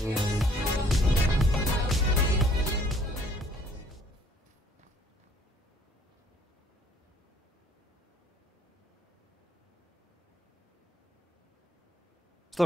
Что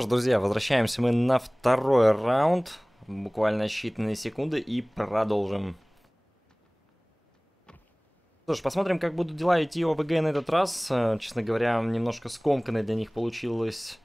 ж, друзья, возвращаемся мы на второй раунд. Буквально считанные секунды и продолжим. Что ж, посмотрим, как будут дела идти у ОВГ на этот раз. Э, честно говоря, немножко скомканной для них получилась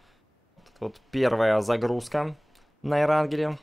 вот первая загрузка на Эрангере.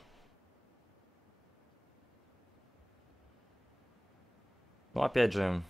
Ну, опять же,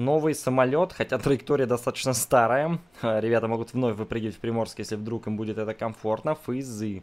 Новый самолет, хотя траектория достаточно старая. Ребята могут вновь выпрыгивать в Приморск, если вдруг им будет это комфортно. Фейзы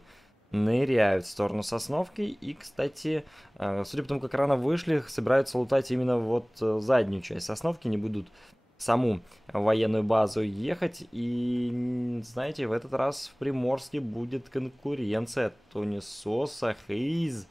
ныряют в сторону Сосновки. И, кстати, э, судя по тому, как рано вышли, собираются лутать именно вот э, заднюю часть Сосновки. Не будут саму военную базу ехать. И, знаете, в этот раз в Приморске будет конкуренция. Тони Соса, Хейз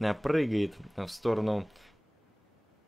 э, прыгает в сторону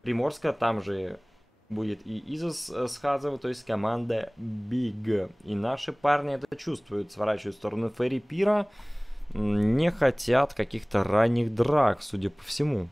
Приморска. Там же будет и Изос э, с Хазова, то есть команда Big. И наши парни это чувствуют, сворачивают в сторону Ферри Пира. Не хотят каких-то ранних драк, судя по всему.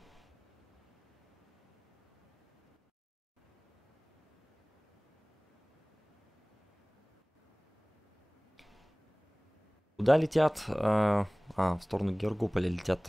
Куда летят? Э, а, в сторону Гергополя летят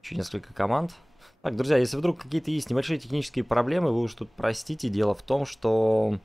еще несколько команд. Так, друзья, если вдруг какие-то есть небольшие технические проблемы, вы уж тут простите. Дело в том, что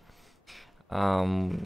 эм,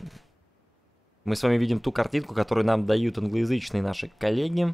мы с вами видим ту картинку, которую нам дают англоязычные наши коллеги.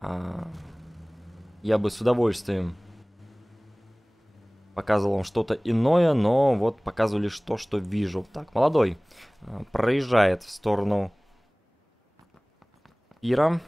А, я бы с удовольствием показывал вам что-то иное, но вот показывали то, что вижу. Так, молодой а, проезжает в сторону Ира.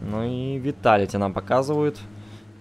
Ну и Виталити нам показывают.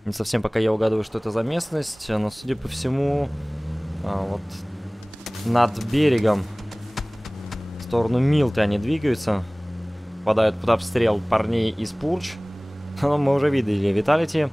Не совсем пока я угадываю, что это за местность, но, судя по всему, а, вот над берегом в сторону Милты они двигаются. Попадают под обстрел парней из Пурч. Но мы уже видели Виталити.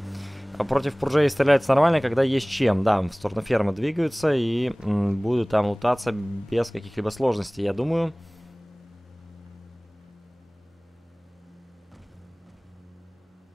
Против Пуржей стрелять нормально, когда есть чем. Да, в сторону фермы двигаются и будут там лутаться без каких-либо сложностей, я думаю.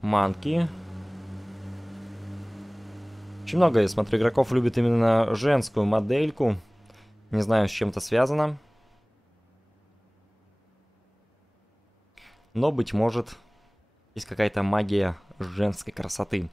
Манки. Очень много, я смотрю, игроков любят именно женскую модельку. Не знаю, с чем это связано. Но, быть может, есть какая-то магия женской красоты.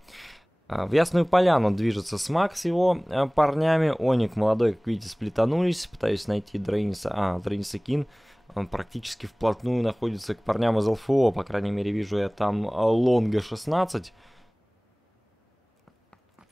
А, в Ясную Поляну движется Смак с его э, парнями. Оник молодой, как видите, сплетанулись. Пытаюсь найти Дрейниса. А, Дрейниса Кин он практически вплотную находится к парням из ЛФО. По крайней мере, вижу я там э, Лонга 16.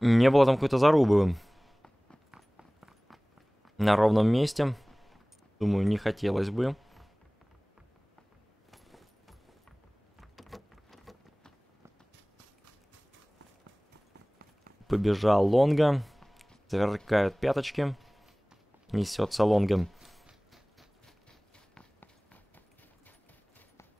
Не было там какой-то зарубы. На ровном месте. Думаю, не хотелось бы. Побежал Лонга. Сверкают пяточки. Несется Лонгом.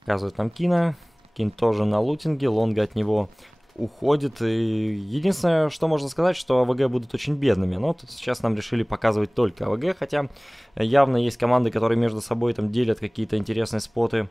Показывает нам Кина. Кин тоже на лутинге. Лонга от него уходит. И единственное, что можно сказать, что АВГ будут очень бедными. Но тут сейчас нам решили показывать только АВГ. Хотя явно есть команды, которые между собой там делят какие-то интересные споты.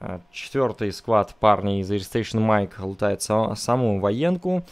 Э, четвертый сквад парней из Airstation Mike лутает саму военку.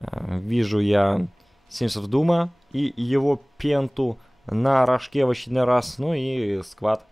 Э, вижу я Симсов Дума и его пенту на рожке в очередной раз. Ну и сквад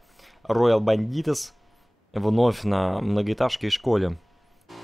Royal Banditos вновь на многоэтажке и школе.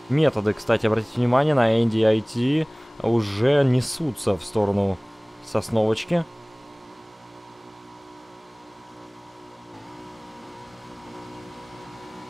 Методы, кстати, обратите внимание, на Энди IT уже несутся в сторону Сосновочки.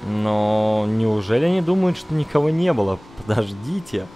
Но неужели они думают, что никого не было? Подождите.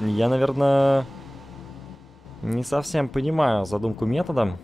Я, наверное, не совсем понимаю задумку метода.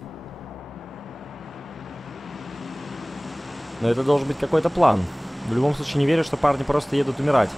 Но это должен быть какой-то план. В любом случае не верю, что парни просто едут умирать.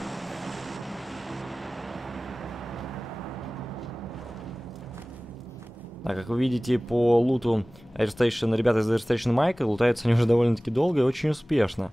А как вы видите по луту Airstation, ребята из Airstation Майка лутаются они уже довольно-таки долго и очень успешно.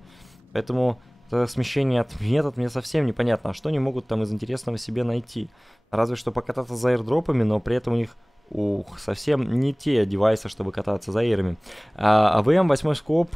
Поэтому Это смещение от метод мне совсем непонятно. А что они могут там из интересного себе найти? Разве что покататься за airdropами, но при этом у них Ух, совсем не те девайсы, чтобы кататься за эйрами. А, АВМ, 8 скоп,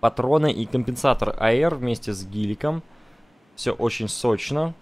патроны и компенсатор АР вместе с гиликом. Все очень сочно.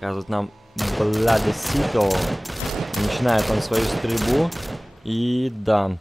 Показывает нам Бладесито. Начинает он свою стрельбу. И да.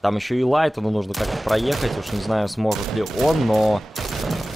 Там еще и Лайтону нужно как-то проехать. Уж не знаю, сможет ли он, но...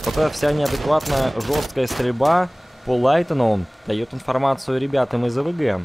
Вот эта вся неадекватная жесткая стрельба по Лайтону дает информацию ребятам из АВГ.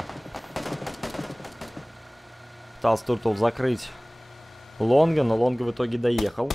Пытался Туртл закрыть Лонга, но Лонга в итоге доехал.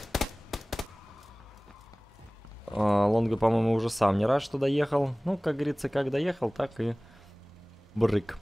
А, Лонга, по-моему, уже сам не рад, что доехал. Ну, как говорится, как доехал, так и брык.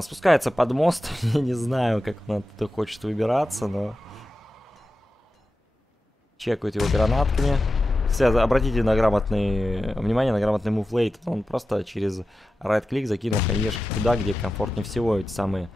Спускается под мост. Я не знаю, как он оттуда хочет выбираться, но... Чекают его гранатками. Кстати, обратите на грамотный... внимание на грамотный мувлейт. Он просто через right-клик закинул хаешки туда, где комфортнее всего эти самые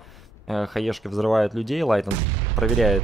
э, хаешки взрывают людей. Лайтон проверяет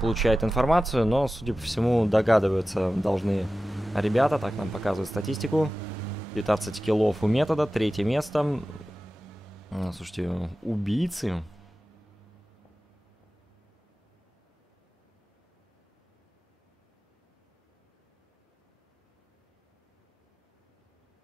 получает информацию, но, судя по всему, догадываются должны ребята. Так нам показывают статистику. 15 киллов у метода, третье место. А, слушайте, убийцы.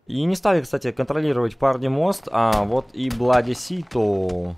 И не стали, кстати, контролировать парни мост, а вот и Блади Сито.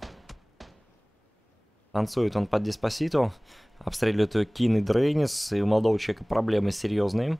Танцует он под Диспосито. Обстреливают Кин и Дрейнис, и у молодого человека проблемы серьезные.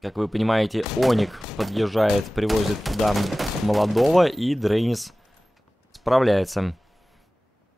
Как вы понимаете, Оник подъезжает, привозит туда молодого, и Дрейнис справляется.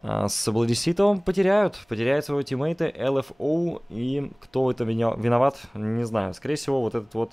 А с Бладиситовым потеряют, потеряют своего тиммейта LFO, и кто в этом виноват, не знаю. Скорее всего, вот этот вот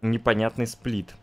непонятный сплит.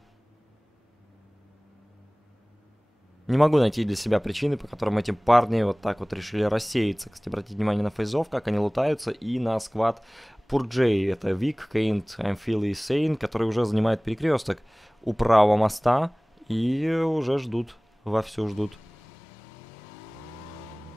Не могу найти для себя причины, по которым эти парни вот так вот решили рассеяться. Кстати, обратите внимание на фейзов, как они лутаются, и на сквад Пурджей. Это Вик, Кейнт, Амфил и Сейн, которые уже занимают перекресток у правого моста и уже ждут, вовсю ждут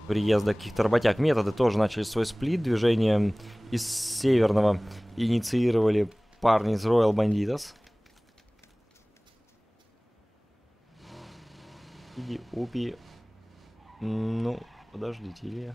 приезда каких-то работяг. Методы тоже начали свой сплит. Движение из северного инициировали парни из Royal Banditos. Иди, упи. Ну, подождите, или...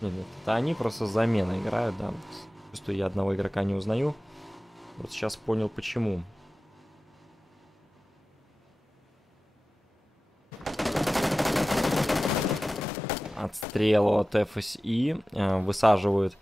Нет, нет, это они просто замена играют, да. Чувствую, я одного игрока не узнаю. Вот сейчас понял, почему. Отстрел от FSI. Э, высаживают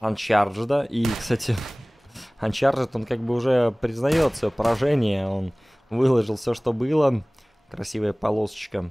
Uncharged. И, кстати, Uncharged, он как бы уже признает свое поражение. Он выложил все, что было. Красивая полосочка.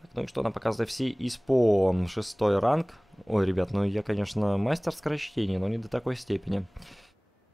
Так, ну и что нам показывает все ИСПО шестой ранг. Ой, ребят, ну я, конечно, мастер скорочтения, но не до такой степени.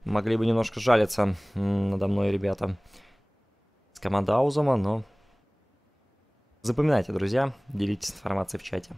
Могли бы немножко жалиться надо мной, ребята. С команда Аузума, но... Запоминайте, друзья, делитесь информацией в чате.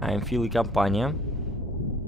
I'm и компания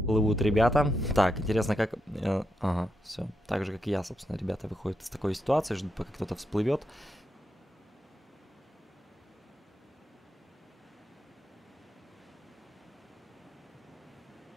плывут ребята. Так, интересно, как... Э, ага, все. Так же, как и я, собственно, ребята выходят из такой ситуации, ждут, пока кто-то всплывет.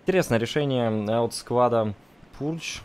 Интересное решение от сквада Пурч.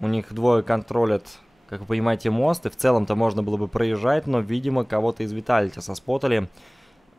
У них двое контролят, как вы понимаете, мост. И в целом-то можно было бы проезжать, но, видимо, кого-то из Виталити соспотали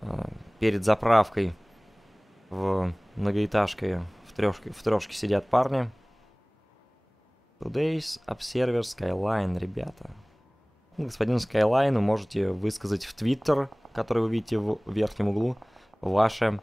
э, перед заправкой в многоэтажке в трешке, в трешке сидят парни. Today's Observer Skyline, ребята. Господин Skyline, можете высказать в Twitter, который вы видите в верхнем углу, ваше...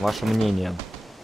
Ваше мнение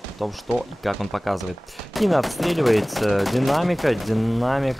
о том, что и как он показывает. Кина отстреливается. Динамика, динамик.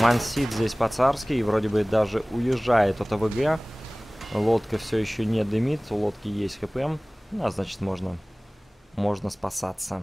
Мансит здесь по-царски и вроде бы даже уезжает от АВГ. Лодка все еще не дымит, у лодки есть хп. Ну, а значит можно, можно спасаться.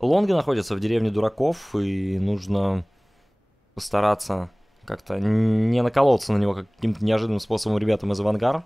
Лонга находится в деревне дураков, и нужно постараться как-то не наколоться на него каким-то неожиданным способом ребятам из Авангар.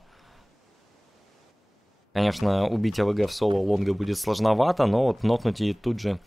Конечно, убить АВГ в соло лонга будет сложновато, но вот нокнуть и тут же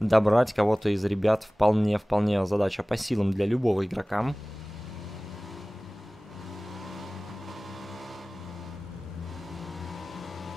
добрать кого-то из ребят вполне-вполне задача по силам для любого игрока.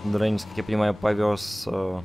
Дрейнс, как я понимаю, повез э,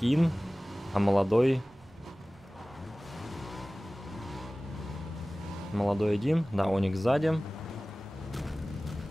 Кин, а молодой... Молодой один, да, Оник сзади.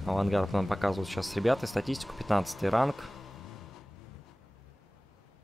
Авангард нам показывают сейчас ребята статистику, 15 ранг.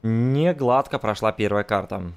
Не гладко прошла первая карта.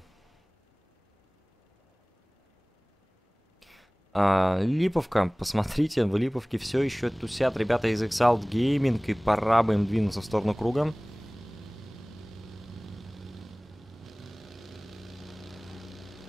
А, Липовка, посмотрите, в Липовке все еще тусят ребята из Exalt Gaming, и пора бы им двинуться в сторону круга.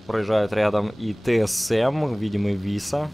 Проезжают рядом и ТСМ, видимо, Виса.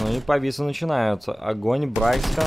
Ну и по Вису начинают. Огонь, Брайска.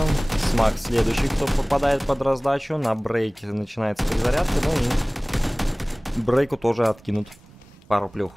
Смак следующий, кто попадает под раздачу. На брейке начинается перезарядка. Ну и брейку тоже откинут пару плюх.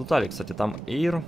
Лутали, кстати, там Air.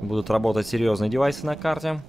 Будут работать серьезные девайсы на карте.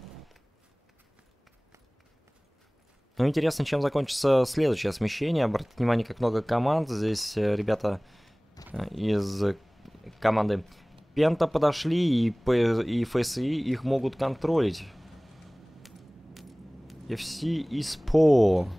Ну, интересно, чем закончится следующее смещение. Обратите внимание, как много команд. Здесь э, ребята э, из команды Пента подошли, и, и ФСИ их могут контролить. FC eSpo.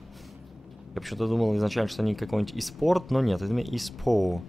Я почему-то думал изначально, что они какой-нибудь eSport, но нет, это eSpo.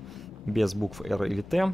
Без букв R или T.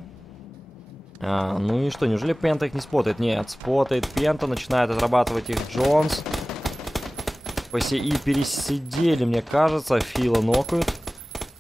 А, ну и что, неужели Пента их не спотает? Нет, спотает Пента, начинает отрабатывать их Джонс. ПСИ пересидели, мне кажется. Фила нокают.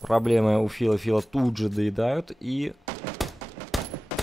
Проблемы у Фила. Фила тут же доедают. И...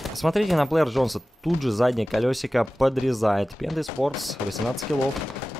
Посмотрите на плеер Джонса. Тут же заднее колесико подрезает. Пенды Спортс. 18 килов.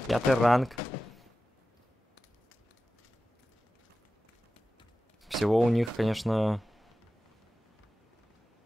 Пятый ранг. Всего у них, конечно,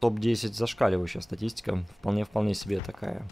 топ-10 зашкаливающая статистика. Вполне-вполне себе такая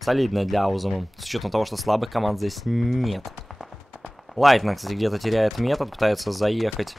солидная для Аузума. С учетом того, что слабых команд здесь нет. Лайтна, кстати, где-то теряет метод, пытается заехать,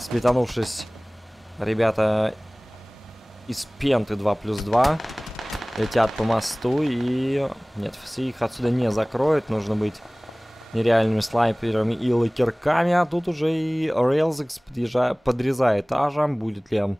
сплетанувшись. Ребята из Пенты 2 плюс 2 летят по мосту и... Нет, все их отсюда не закроют, нужно быть нереальными слайперами и лакерками, а тут уже и Рейлзекс подрезает ажем, будет ли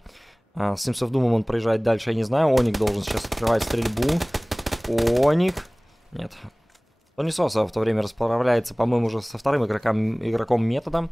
а, Sims of Doom он проезжает дальше, я не знаю, Оник должен сейчас открывать стрельбу, Оник, нет, Тони Соса в то время расправляется, по-моему, уже со вторым игроком, игроком методом.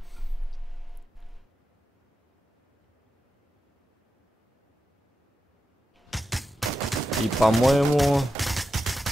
И, по-моему,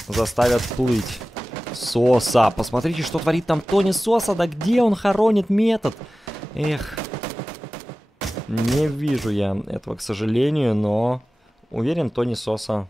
заставят плыть. Соса. Посмотрите, что творит там Тони Соса. Да где он хоронит метод? Эх. Не вижу я этого, к сожалению, но уверен, Тони Соса...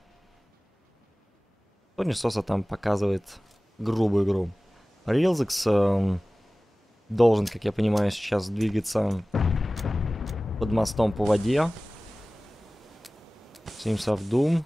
Тони Соса там показывает грубую игру. Рилзекс э, должен, как я понимаю, сейчас двигаться под мостом по воде. Sims of Doom.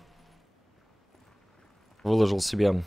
Выложил себе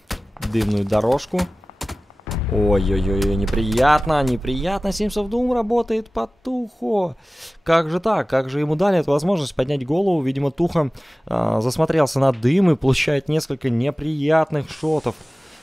дымную дорожку. Ой-ой-ой, неприятно, неприятно. Sims of Doom работает по Тухо. Как же так? Как же ему дали эту возможность поднять голову? Видимо, Туха э, засмотрелся на дым и получает несколько неприятных шотов.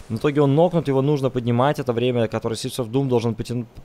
В итоге он нокнут, его нужно поднимать. Это время, которое Seeds of Doom должен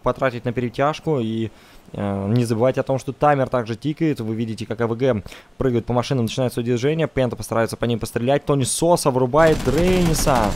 потратить на перетяжку. И э, не забывайте о том, что таймер также тикает. Вы видите, как АВГ прыгает по машинам, начинает свое движение. Пента постарается по ним пострелять. Тони Соса врубает Дрейниса.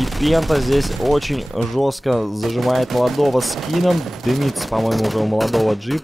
И здесь очень жестко зажимает молодого скином. Дымится, по-моему, уже у молодого джип.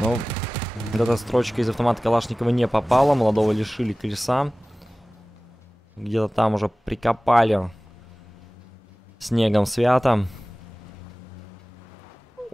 Ну, эта строчка из автомата Калашникова не попала. Молодого лишили колеса. Где-то там уже прикопали снегом свято.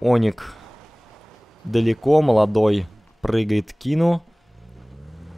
Оник далеко, молодой, прыгает кину.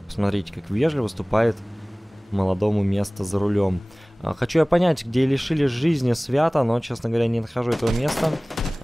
Посмотрите, как вежливо выступает молодому место за рулем. А, хочу я понять, где лишили жизни свято, но, честно говоря, не нахожу этого места.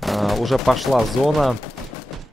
А, уже пошла зона.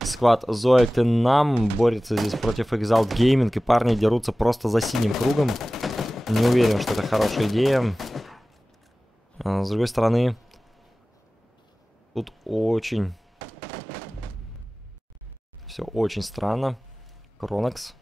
Сквад Zoet и Нам борется здесь против Exalt Gaming, и парни дерутся просто за синим кругом. Не уверен, что это хорошая идея. А, с другой стороны, Тут очень... Все очень странно. Кронекс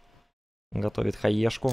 готовит хаешку.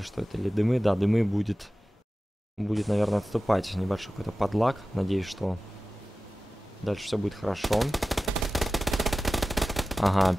Или что это? Или дымы? Да, дымы будет... Будет, наверное, отступать. Небольшой какой-то подлаг. Надеюсь, что дальше все будет хорошо. Ага.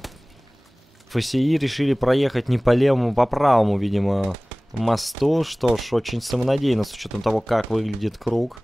ФСИ решили проехать не по левому, а по правому, видимо, мосту. Что ж, очень самонадеянно, с учетом того, как выглядит круг.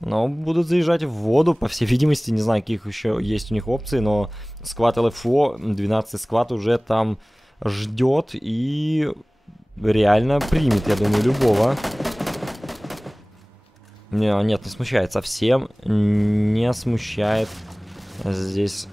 Но будут заезжать в воду, по всей видимости. Не знаю, каких еще есть у них опций, но сквад ЛФО, 12 сквад уже там ждет и реально примет, я думаю, любого. Не, нет, не смущает совсем. Не смущает здесь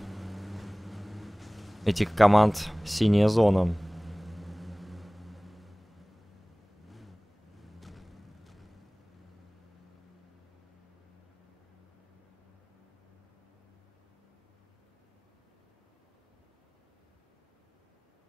этих команд синяя зона.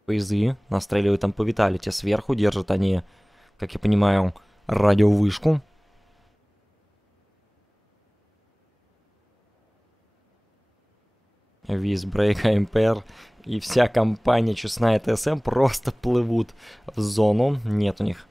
Поезды настреливают там по Виталите. Сверху держат они, как я понимаю, радиовышку. Визбрейк, АМПР и вся компания Честная ТСМ просто плывут в зону. Нет у них...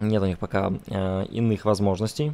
Нет у них пока э, иных возможностей.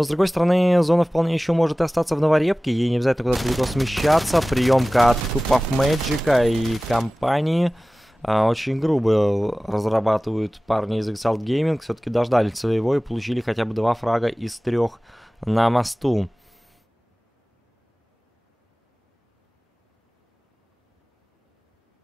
Но, с другой стороны, зона вполне еще может и остаться в Новорепке. Ей не обязательно куда-то далеко смещаться. Приемка от Купов Мэджика и компании. А, очень грубо разрабатывают парни из Exalt Gaming. Все-таки дождались своего и получили хотя бы два фрага из трех на мосту.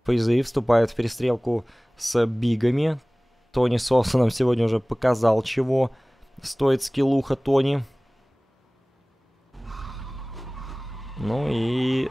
ФЗИ вступает в перестрелку с бигами. Тони Соса нам сегодня уже показал, чего стоит скиллуха Тони. Ну и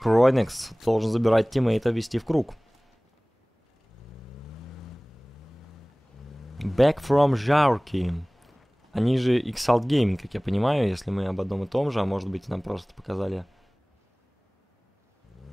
Кроникс должен забирать тиммейта, ввести в круг. Back from Jarky. Они же Exalt Gaming, как я понимаю, если мы об одном и том же, а может быть нам просто показали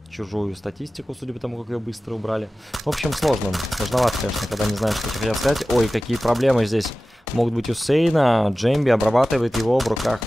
чужую статистику, судя по тому, как ее быстро убрали. В общем, сложно. Сложновато, конечно, когда не знаешь, что хотят сказать. Ой, какие проблемы здесь могут быть у Сейна. Джемби обрабатывает его в руках.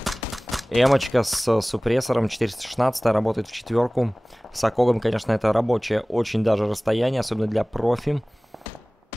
Эмочка с супрессором 416 работает в четверку. С Акогом, конечно, это рабочее очень даже расстояние, особенно для профи.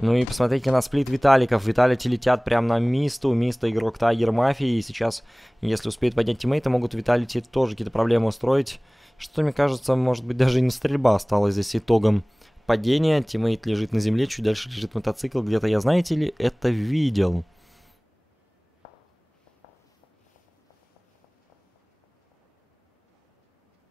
Ну и посмотрите на сплит Виталиков. Виталити летят прямо на Мисту. Миста игрок Тайгер Мафии. И сейчас, если успеет поднять тиммейта, могут Виталити тоже какие-то проблемы устроить. Что, мне кажется, может быть, даже не стрельба стала здесь итогом падения. Тиммейт лежит на земле, чуть дальше лежит мотоцикл. Где-то я, знаете ли, это видел.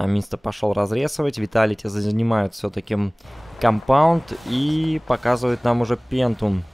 А Миста пошел разрезывать. Виталити занимают все-таки компаунд и показывает нам уже Пентум.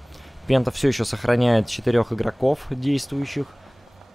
Пента все еще сохраняет четырех игроков действующих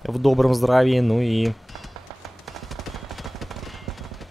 в добром здравии, ну и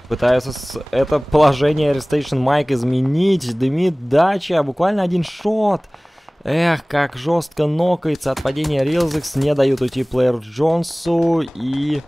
пытаются это положение Arestation Майк изменить. Дымит дача, буквально один шот. Эх, как жестко нокается от падения Рилзекс, не дают уйти плеер Джонсу и...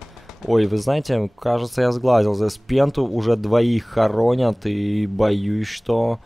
Ой, вы знаете, кажется, я сглазил. За Спенту уже двоих хоронят и боюсь, что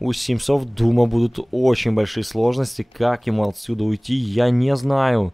у Симсов Дума будут очень большие сложности. Как ему отсюда уйти, я не знаю.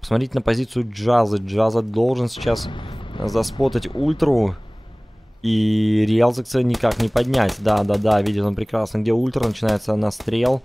Посмотрите на позицию Джаза. Джаза должен сейчас заспотать ультру. И Риэлзекса никак не поднять. Да-да-да, видит он прекрасно, где ультра. Начинается настрел.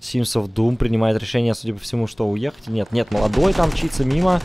Симсов Дум принимает решение, судя по всему, что уехать. Нет, нет, молодой там мчится мимо.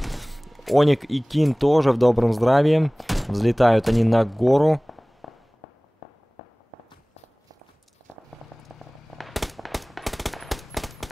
Оник и Кин тоже в добром здравии. Взлетают они на гору.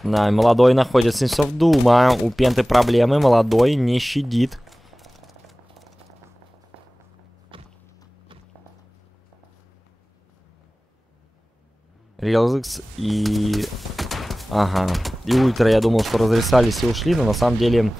Да, молодой находит Sense of у Пенты проблемы, молодой не щадит. Релзекс и... Ага. И Ультра, я думал, что разрисались и ушли, но на самом деле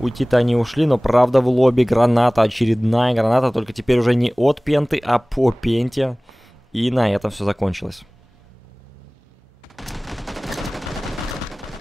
уйти-то они ушли. Но правда в лобби граната, очередная граната, только теперь уже не от Пенты, а по Пенте. И на этом все закончилось.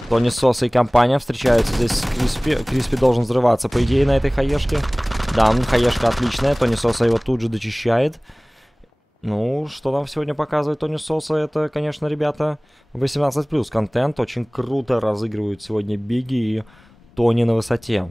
Тони Соса и компания встречаются здесь с Криспи. Криспи должен взрываться, по идее, на этой хаешке. Да, хаешка отличная. Тони Соса его тут же дочищает. Ну, что нам сегодня показывает Тони Соса, это, конечно, ребята, 18+, контент. Очень круто разыгрывают сегодня Биги и Тони на высоте.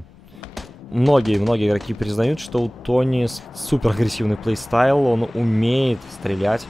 Многие-многие игроки признают, что у Тони супер агрессивный плейстайл, он умеет стрелять.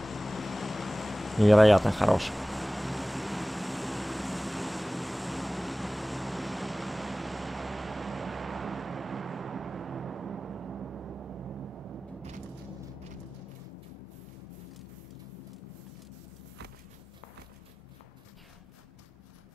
Невероятно хороший.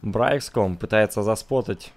Брайкском пытается заспотать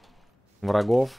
врагов.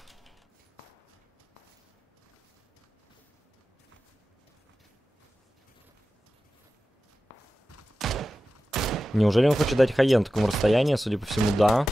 Неужели он хочет дать Хаен такому расстоянию? Судя по всему, да.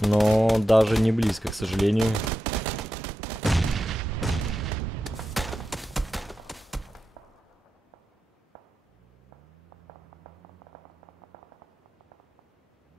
Но даже не близко, к сожалению.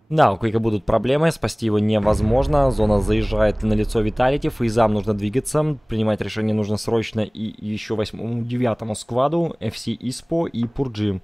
Да, у Квика будут проблемы, спасти его невозможно. Зона заезжает на лицо Виталити, Фейзам нужно двигаться. Принимать решение нужно срочно и еще восьмому, девятому скваду, FC Испо и Пурджи.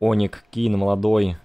Оник, Кин, молодой.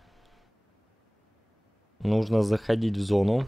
Нужно заходить в зону.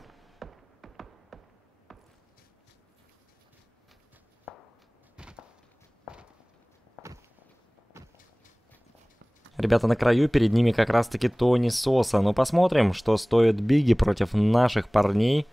Ребята на краю, перед ними как раз-таки Тони Соса. Но посмотрим, что стоит Биги против наших парней.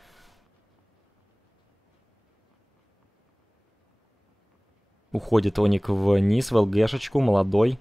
Уходит Оник вниз, в ЛГшечку, молодой,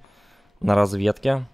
на разведке.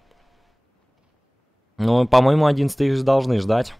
Ну, по-моему, 11 их должны ждать.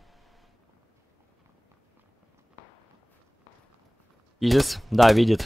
Изис, да, видит.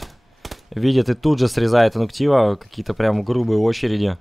Видит и тут же срезает инуктива. Какие-то прям грубые очереди.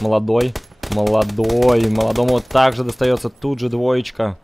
Молодой. Молодой. Молодому также достается тут же двоечка.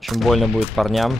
Очень больно будет парням.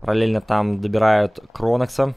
Параллельно там добирают Кронокса.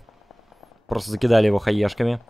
Просто закидали его хаешками.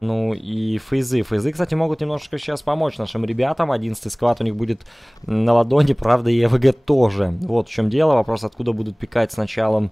Ну и фейзы. Фейзы, кстати, могут немножечко сейчас помочь нашим ребятам. 11 сквад у них будет на ладони, правда, и ЭВГ тоже. Вот в чем дело. Вопрос, откуда будут пикать с началом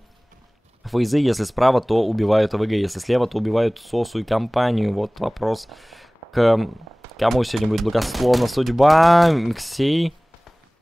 фейзы. Если справа, то убивают АВГ. Если слева, то убивают Сосу и компанию. Вот вопрос к кому сегодня будет благословна судьба. Миксей.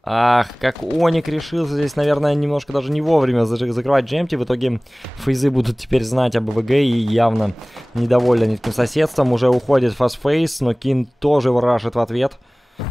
Ах, как Оник решился здесь, наверное, немножко даже не вовремя закрывать джемти. В итоге фейзы будут теперь знать об ВГ и явно недовольны этим соседством. Уже уходит фастфейс, но Кин тоже врашит в ответ.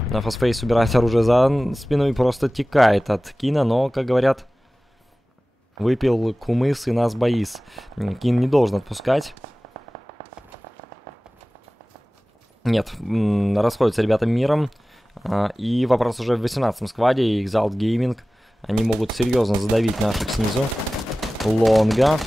На фастфейс убирает оружие за спину и просто утекает от Кина, но, как говорят, Выпил кумыс и нас боис. Кин не должен отпускать. Нет, расходятся ребята миром. А, и вопрос уже в 18-м скваде. Exalt Gaming. Они могут серьезно задавить наших снизу. Лонга.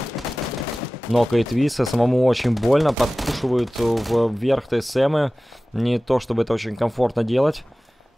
Нокает Виса. Самому очень больно. Подпушивают вверх ТСМы. Не то, чтобы это очень комфортно делать.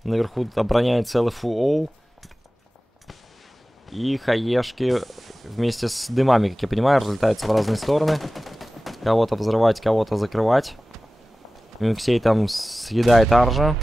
Наверху обороняет целый фуол. И хаешки вместе с дымами, как я понимаю, разлетаются в разные стороны. Кого-то взрывать, кого-то закрывать. Мюксей там съедает Аржа.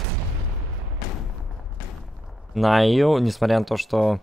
Наю, несмотря на то, что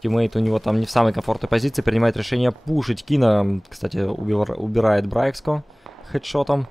тиммейт у него там не в самой комфортной позиции, принимает решение пушить. Кина, кстати, убирает Брайкско хедшотом.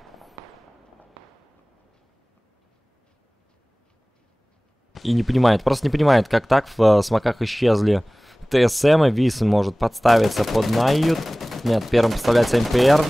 И не понимает, просто не понимает, как так в э, смоках исчезли ТСМ, и Вис может подставиться под Найют. Нет, первым подставляется МПР.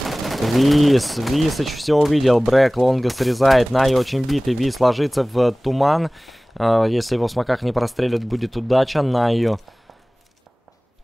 Вис, Висыч все увидел, Брэк лонга срезает, Най очень битый, Вис ложится в туман. Э, если его в смоках не прострелят, будет удача. Найю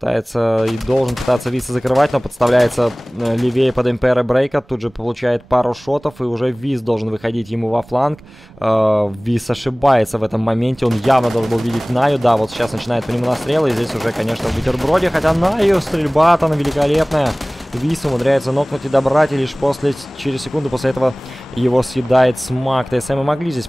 Пытается и должен пытаться Виса закрывать, но подставляется э, левее под Импера Брейка. Тут же получает пару шотов, и уже Вис должен выходить ему во фланг. Э, Вис ошибается в этом моменте, он явно должен был видеть Наю. Да, вот сейчас начинает по нему настрелы, и здесь уже, конечно, в бутерброде. Хотя Наю, стрельба там великолепная. Вис умудряется нокнуть и добрать, и лишь после, через секунду после этого его съедает смак. ТСМ могли здесь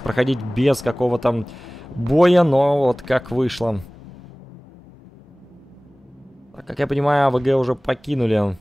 проходить без какого-то боя, но вот как вышло. Как я понимаю, АВГ уже покинули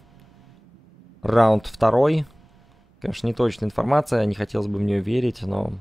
раунд второй. Конечно, неточная информация, не хотелось бы в нее верить, но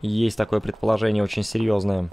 есть такое предположение очень серьезное.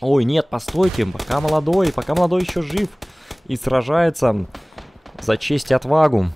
Ой, нет, постойте, пока молодой, пока молодой еще жив и сражается за честь и отвагу.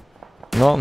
Но,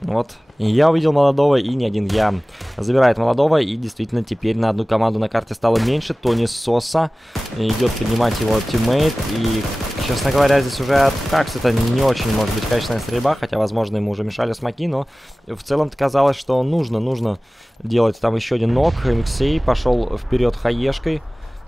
вот, я увидел молодого и не один я. Забирает молодого и действительно теперь на одну команду на карте стало меньше. Тони Соса идет поднимать его тиммейт. И, честно говоря, здесь уже от Хакс это не очень может быть качественная стрельба. Хотя, возможно, ему уже мешали смоки. Но в целом-то казалось, что нужно, нужно делать там еще один ног. МКСей пошел вперед хаешкой.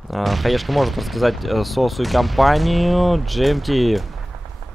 А, хаешка может рассказать э, Сосу и компанию. Джемти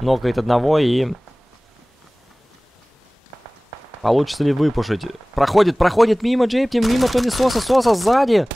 нокает одного и Получится ли выпушить? Проходит, проходит мимо Джейпти, мимо Тони Соса. Соса сзади.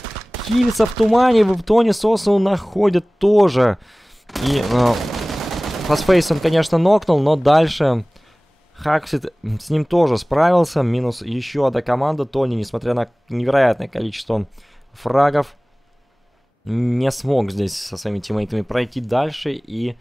Хилится в тумане. В Тони Соса он находит тоже. И э, Фасфейс он, конечно, нокнул, но дальше... Хаксит с ним тоже справился. Минус еще одна команда. Тони, несмотря на невероятное количество фрагов, не смог здесь со своими тиммейтами пройти дальше. И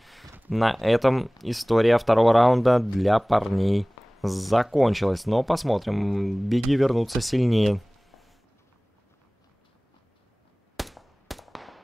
на этом история второго раунда для парней закончилась. Но посмотрим. Беги вернуться сильнее.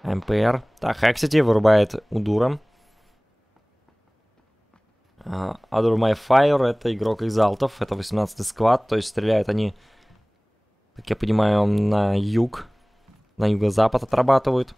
МПР. Так, Хексити вырубает Удура. Uh, Other My Fire это игрок из Алтов. Это 18-й сквад. То есть стреляют они, как я понимаю, на юг. На юго-запад отрабатывают.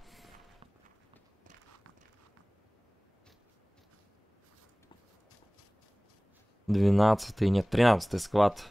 12 нет, 13 сквад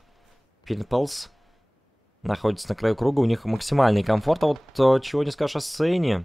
Пинпелс находится на краю круга. У них максимальный комфорт. А вот э, чего не скажешь о сцене.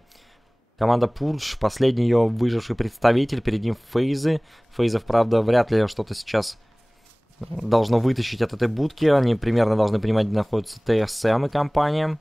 Команда Пурж, последний ее выживший представитель. Перед ним Фейзы. Фейзов, правда, вряд ли что-то сейчас должно вытащить от этой будки. Они примерно должны понимать, где находится ТСМ и компания.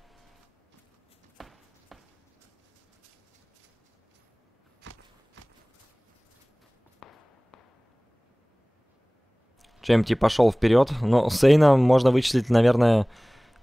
Чемти пошел вперед. Но Сейна можно вычислить, наверное,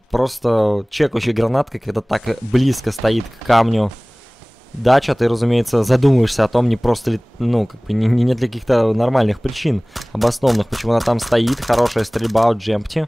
просто чекающей гранаткой, когда так близко стоит к камню дача, ты, разумеется, задумываешься о том, не просто ли, ну, как бы, не, не нет ли каких-то нормальных причин обоснованных, почему она там стоит. Хорошая стрельба от Джемпти.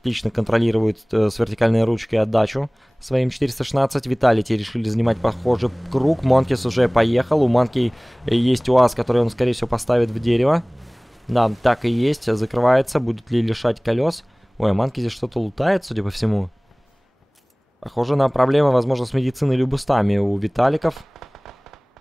Отлично контролирует э, с вертикальной ручкой отдачу своим 416. Виталити решили занимать похожий круг. Монкис уже поехал. У Манки есть УАЗ, который он, скорее всего, поставит в дерево. Да, так и есть. Закрывается. Будет ли лишать колес? Ой, а Манки здесь что-то лутает, судя по всему. Похоже на проблемы, возможно, с медициной или бустами у Виталиков.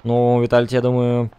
Ну, Виталити, я думаю,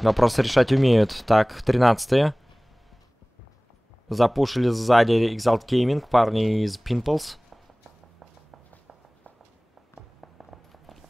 вопросы решать умеют. Так, 13 -е. Запушили сзади Exalt Gaming, парни из Pimples.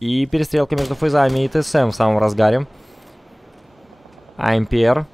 И перестрелка между фейзами и ТСМ в самом разгаре. Ампер.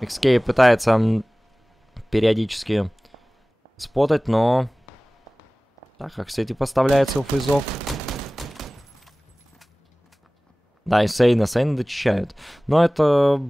XK пытается периодически спотать, но... Так, как, кстати, поставляется у фейзов. Да, и Сейна, Сейна дочищают. Но это,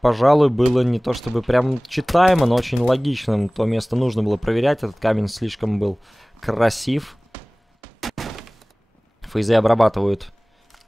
пожалуй, было не то чтобы прям читаемо, но очень логичным. То место нужно было проверять. Этот камень слишком был красив. Фейзы обрабатывают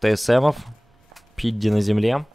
ТСМов. Пидди на земле.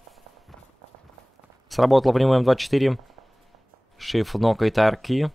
Сработало нему М24. Шиф нокает арки.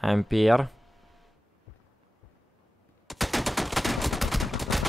Ампер.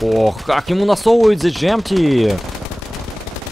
Ох, как ему насовывают за Джемти.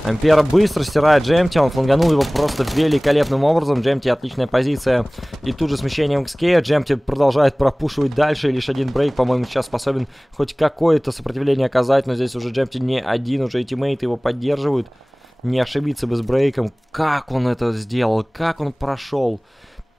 Ампера быстро стирает Джемти, он фланганул его просто великолепным образом. Джемти отличная позиция. И тут же смещением XK Джемти продолжает пропушивать дальше. Лишь один брейк, по-моему, сейчас способен хоть какое-то сопротивление оказать. Но здесь уже Джемти не один, уже и тиммейты его поддерживают. Не ошибиться бы с брейком. Как он это сделал? Как он прошел?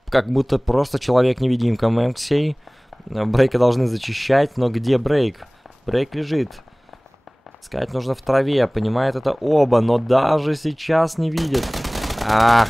Как будто просто человек-невидимка. МКСей. Брейка должны зачищать, но где брейк? Брейк лежит. Искать нужно в траве, понимает это оба, но даже сейчас не видит. Ах,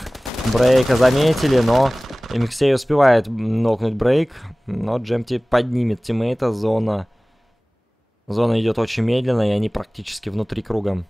Брейка заметили, но Миксей успевает нокнуть Брейк, но Джемти поднимет тиммейта, зона... Зона идет очень медленно, и они практически внутри круга.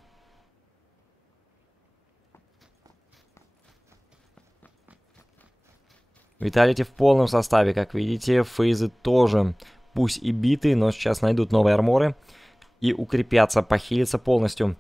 Виталити в полном составе, как видите, фейзы тоже, пусть и биты, но сейчас найдут новые арморы. И укрепятся, похилиться полностью.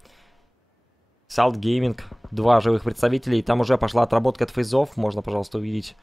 Salt Gaming, два живых представителей. Там уже пошла отработка от фейзов. Можно, пожалуйста, увидеть.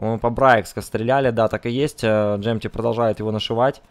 Мы по Брайкска стреляли, да, так и есть. Э, Джемти продолжает его нашивать.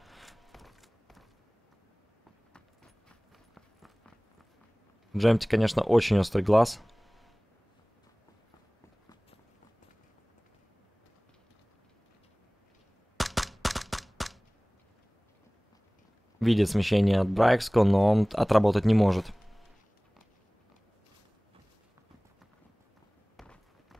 Джемти, конечно, очень острый глаз. Видит смещение от Брайкско, но он отработать не может.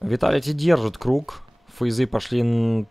Виталити держит круг. Фейзы пошли,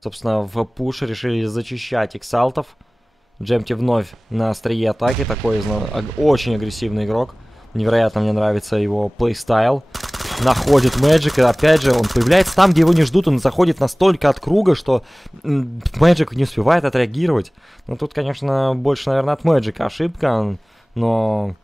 собственно, в пуш, решили зачищать иксалтов. Джемти вновь на острие атаки, такой очень агрессивный игрок. Невероятно мне нравится его плейстайл. Находит Мэджик, и опять же он появляется там, где его не ждут, он заходит настолько от круга, что Мэджик не успевает отреагировать. Ну тут, конечно, больше, наверное, от Мэджика ошибка, но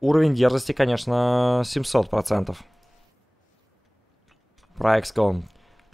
уровень дерзости, конечно, 700%. Брайкско.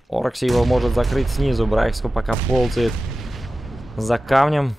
Оракси его может закрыть снизу. Брайкско пока ползает за камнем.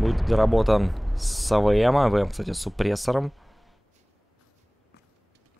Будет работа с АВМ. АВМ, кстати, с супрессором.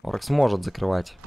Оракс может закрывать.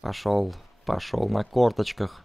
Пошел, пошел на корточках.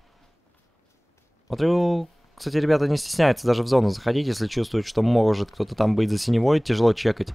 Смотрю, кстати, ребята не стесняются даже в зону заходить, если чувствуют, что может кто-то там быть за синевой. Тяжело чекать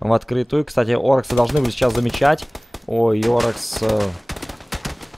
в открытую. Кстати, Оракса должны были сейчас замечать. Ой, Оракс э,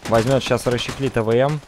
возьмет сейчас расщеклит АВМ.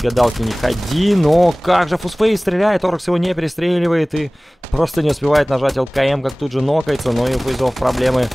Гадалки не ходи, но как же Фусфей стреляет, Оракс его не перестреливает и просто не успевает нажать ЛКМ, как тут же нокается, но и у проблемы.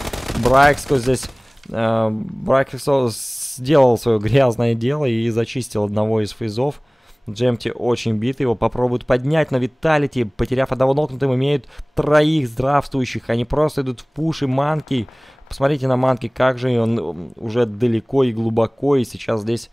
Брайкско здесь... Э, Брайкско сделал свое грязное дело и зачистил одного из Фейзов. Джемти очень бит, его попробуют поднять на Виталити, потеряв одного нокнутым, имеют троих здравствующих, они просто идут в пуши Манки. Посмотрите на Манки, как же он уже далеко и глубоко, и сейчас здесь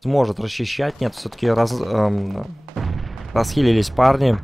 сможет расчищать. Нет, все-таки раз, эм, расхилились парни.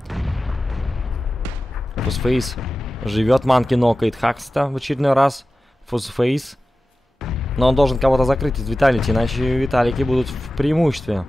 Фусфейс живет, Манки нокает Хакста в очередной раз. Фусфейс. Но он должен кого-то закрыть из Виталити, иначе Виталики будут в преимуществе.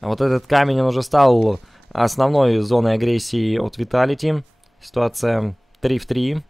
А вот этот камень, он уже стал основной зоной агрессии от Виталити. Ситуация 3 в 3.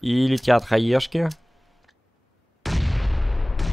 И летят хаешки.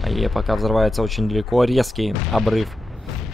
Хае пока взрывается очень далеко. Резкий обрыв.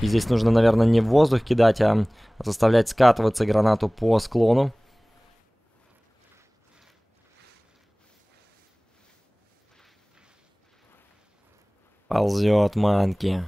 И здесь нужно, наверное, не в воздух кидать, а заставлять скатываться гранату по склону. Ползет манки.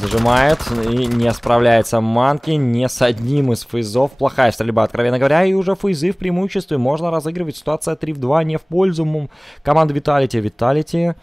Зажимает и не справляется Манки не с одним из фейзов. Плохая стрельба, откровенно говоря, и уже фейзы в преимуществе. Можно разыгрывать ситуация 3 в 2 не в пользу команды Виталити. Виталити...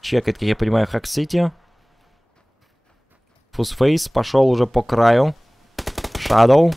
Чекает, как я понимаю, Хак-Сити. Фусфейс пошел уже по краю. Шадоу.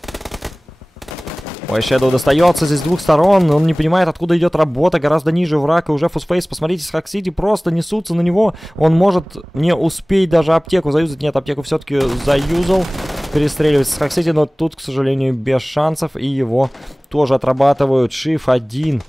Ой, Shadow достается здесь с двух сторон. Он не понимает, откуда идет работа. Гораздо ниже враг. И уже Фусфейс, посмотрите, с Хаксити просто несутся на него. Он может не успеть даже аптеку заюзать. Нет, аптеку все-таки заюзал. Перестреливается с Хаксити, но тут, к сожалению, без шансов. И его тоже отрабатывают. Шиф один.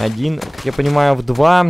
Один, как я понимаю, в два.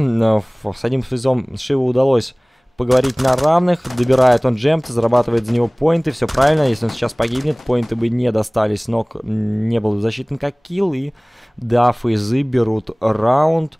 С одним фризом Шиву удалось поговорить на равных. Добирает он джемп, зарабатывает за него поинты. Все правильно. Если он сейчас погибнет, поинты бы не достались. Ног не был засчитан как килл. И да, фейзы берут раунд.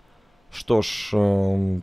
Что ж, э,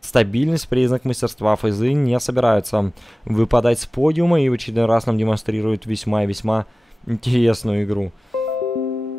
стабильность, признак мастерства. Фейзы не собираются выпадать с подиума. И в очередной раз нам демонстрируют весьма и весьма интересную игру.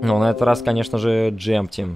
Но на этот раз, конечно же, Джемпти.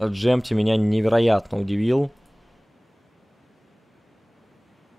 Джемпти меня невероятно удивил.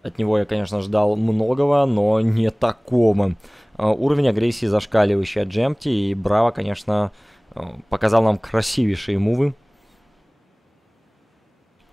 От него я, конечно, ждал многого, но не такого. А, уровень агрессии зашкаливающий от Джемти, и Браво, конечно, а, показал нам красивейшие мувы.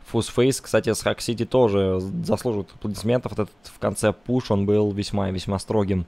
Фусфейс, кстати, с Хак Сити тоже заслуживает аплодисментов. Вот этот в конце пуш, он был весьма и весьма строгим.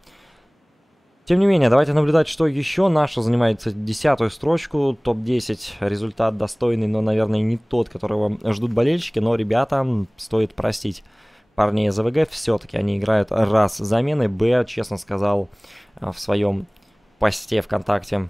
Тем не менее, давайте наблюдать, что еще. Наша занимается десятую строчку. Топ-10 результат достойный, но, наверное, не тот, которого ждут болельщики. Но, ребята, стоит простить парней из АВГ. Все-таки они играют раз замены. Б, честно сказал, в своем посте ВКонтакте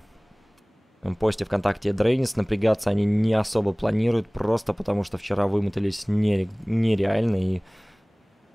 посте ВКонтакте Дрейнис напрягаться они не особо планируют, просто потому что вчера вымотались нереально и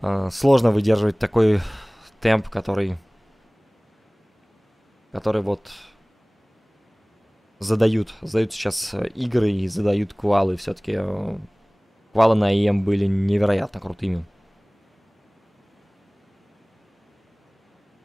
э, сложно выдерживать такой темп, который который вот задают, задают сейчас э, игры и задают квалы. Все-таки э, квалы на ЕМ были невероятно крутыми.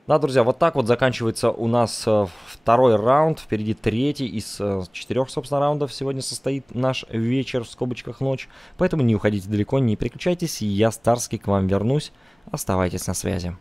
Да, друзья, вот так вот заканчивается у нас э, второй раунд. Впереди третий из четырех, собственно, раундов сегодня состоит наш вечер, в скобочках ночь. Поэтому не уходите далеко, не переключайтесь. Я, Старский, к вам вернусь. Оставайтесь на связи.